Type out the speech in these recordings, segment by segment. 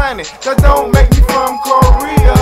Slanted, that don't make me from Korea.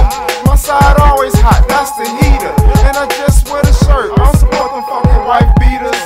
My side always hot, that's the heater, and I just wear the shirt. I don't support them fucking wife beaters.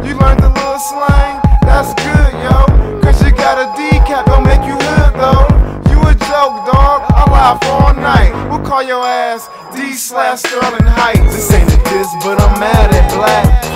You learned a little slang, that's good, yo. Cause you got a decap, don't make you hood though. You a joke, dog. I laugh all night. We'll call your ass D slash Sterling Heights. This ain't a diss, but I'm mad at black.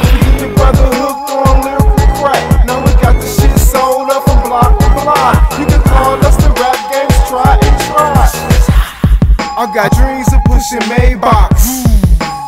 Pushing Maybachs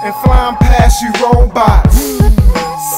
and flying past you robots.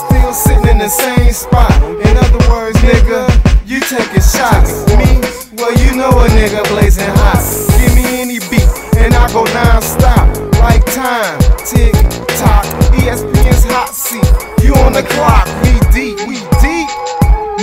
Still sitting in the same spot. In other words, nigga, you taking shots. Me, well, you know a nigga blazing hot. Give me any beat, and I go non-stop. Like time, tick tock. ESPN's hot seat. You on the clock, we deep, we deep.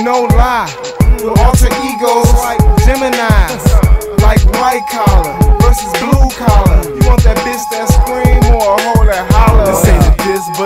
No lie. With alter egos like Gemini's. Like white collar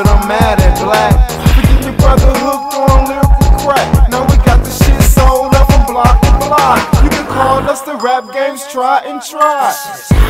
I'm mad at black. Forget your brother hooked on lyrical crack. Now we got the shit sold up from block to block. You can call us the rap games, try and try.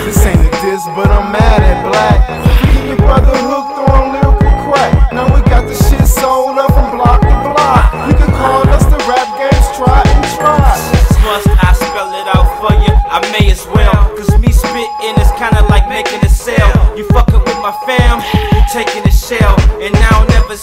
This ain't a diss, but I'm mad at black. Forget your brother hooked on lyrical crack. Now we got the shit sold up from block to block. You can call us the rap games, try and try. Must I spell it out for you? I may as well. Cause me spitting is kinda like making a sale. You fucking with my fam, you taking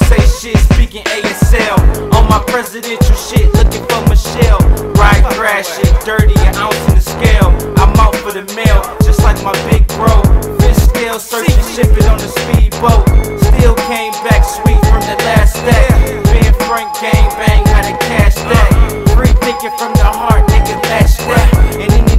say shit, speaking ASL. On my presidential shit, looking for Michelle. Ride crashing, dirty, an ounce in the scale. I'm out for the mail, just like my big bro. Fish still searching, shipping on the speedboat. Still came back sweet from the last stack. Being Frank gang bang, how to cash that. Free thinking from the heart, nigga, that's that. And any